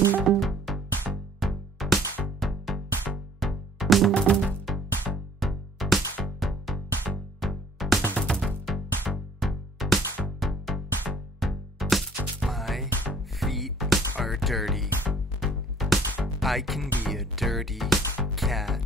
My feet are dirty. I can be a dirty cat.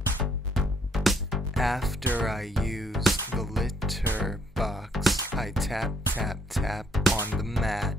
After I use the litter box, I tap, tap, tap on the mat.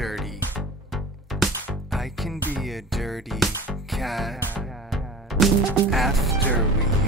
Dirty. I can be a dirty cat. After we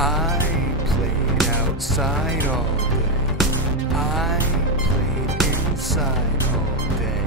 I played outside all day. I played inside all day.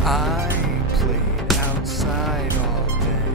I played outside all day.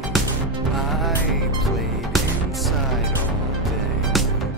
I played inside all day.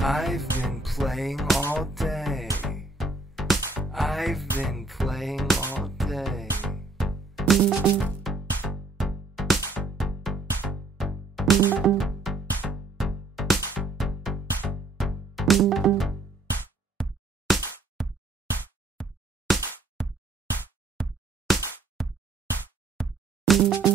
I've been playing all day. I've been playing all day. Thank you. Thank you.